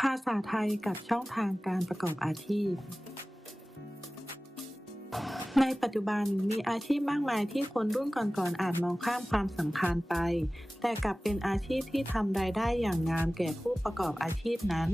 ภาษาไทยกับช่องทางการประกอบอาชีพ ในปัจจุบันมีอาชีพมากมายที่คนรุ่นก่อนๆอาจมองข้ามความสำคัญไป แต่กลับเป็นอาชีพที่ทำรายได้อย่างงามแก่ผู้ประกอบอาชีพนั้น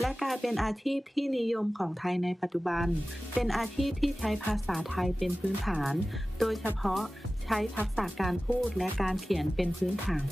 และกลายเป็นอาชีพที่นิยมของไทยในปัจจุบัน เป็นอาชีพที่ใช้ภาษาไทยเป็นพื้นฐาน โดยเฉพาะใช้ทักษะการพูดและการเขียนเป็นพื้นฐาน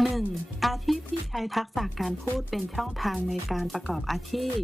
1. อาชีพที่ใช้ทักษะการพูดเป็นช่องทางในการประกอบอาชีพ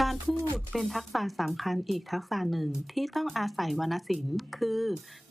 การพูดเป็นทักษะสำคัญอีกทักษะหนึ่งที่ต้องอาศัยวรรณศิลป์ คือ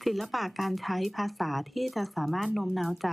ศิลปะการใช้ภาษาที่จะสามารถโน้มน้าวใจ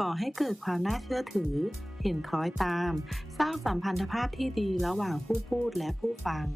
ก่อให้เกิดความน่าเชื่อถือ เห็นคล้อยตาม สร้างสัมพันธภาพที่ดีระหว่างผู้พูดและผู้ฟัง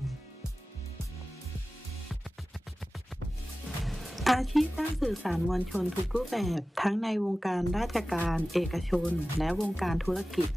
อาชีพด้านสื่อสารมวลชนทุกรูปแบบ ทั้งในวงการราชการ เอกชน และวงการธุรกิจ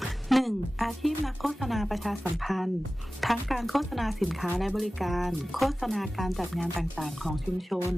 1. อาชีพนักโฆษณาประชาสัมพันธ์ ทั้งการโฆษณาสินค้าและบริการ โฆษณาการจัดงานต่างๆ ของชุมชน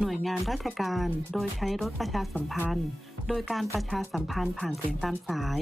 หน่วยงานราชการ โดยใช้รถประชาสัมพันธ์ โดยการประชาสัมพันธ์ผ่านเสียงตามสาย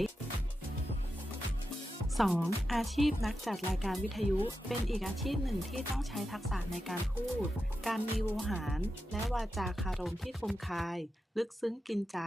2. อาชีพนักจัดรายการวิทยุ เป็นอีกอาชีพหนึ่งที่ต้องใช้ทักษะในการพูด การมีโวหาร และวาจาคารมที่คมคาย ลึกซึ้งกินใจ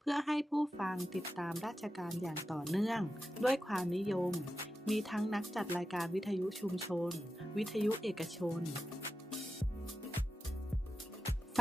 เพื่อให้ผู้ฟังติดตามราชการอย่างต่อเนื่อง ด้วยความนิยม มีทั้งนักจัดรายการวิทยุชุมชน วิทยุเอกชน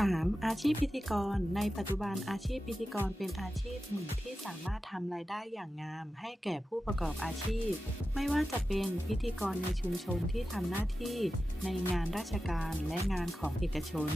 3. อาชีพพิธีกร ในปัจจุบันอาชีพพิธีกรเป็นอาชีพหนึ่งที่สามารถทำรายได้อย่างงาม ให้แก่ผู้ประกอบอาชีพ ไม่ว่าจะเป็นพิธีกรในชุมชนที่ทำหน้าที่ในงานราชการและงานของเอกชน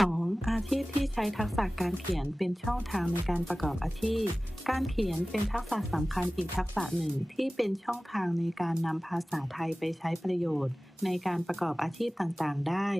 2. อาชีพที่ใช้ทักษะการเขียนเป็นช่องทางในการประกอบอาชีพ การเขียนเป็นทักษะสำคัญอีกทักษะหนึ่งที่เป็นช่องทางในการนำภาษาไทยไปใช้ประโยชน์ ในการประกอบอาชีพต่างๆ ได้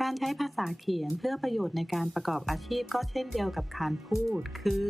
การใช้ภาษาเขียนเพื่อประโยชน์ในการประกอบอาชีพก็เช่นเดียวกับการพูด คือ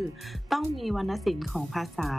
ต้องมีวรรณศิลป์ของภาษา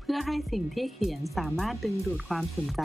เพื่อให้สิ่งที่เขียนสามารถดึงดูดความสนใจ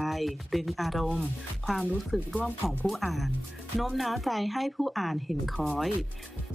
ดึงอารมณ์ ความรู้สึกร่วมของผู้อ่านโน้มน้าวใจให้ผู้อ่านเห็นคอย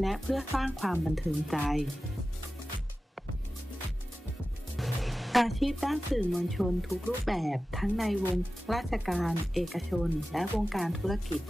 และเพื่อสร้างความบันเทิงใจ อาชีพด้านสื่อมวลชนทุกรูปแบบทั้งในวงราชการ เอกชน และวงการธุรกิจ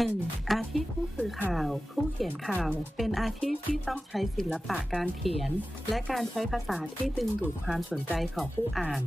1. อาชีพผู้สื่อข่าว ผู้เขียนข่าว เป็นอาชีพที่ต้องใช้ศิลปะการเขียน และการใช้ภาษาที่ดึงดูดความสนใจของผู้อ่าน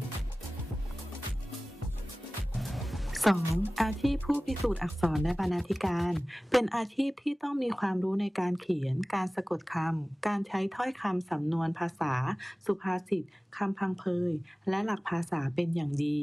2. อาชีพผู้พิสูจน์อักษรและบรรณาธิการ เป็นอาชีพที่ต้องมีความรู้ในการเขียน การสะกดคำ การใช้ถ้อยคำสำนวนภาษา สุภาษิตคำพังเพย และหลักภาษาเป็นอย่างดี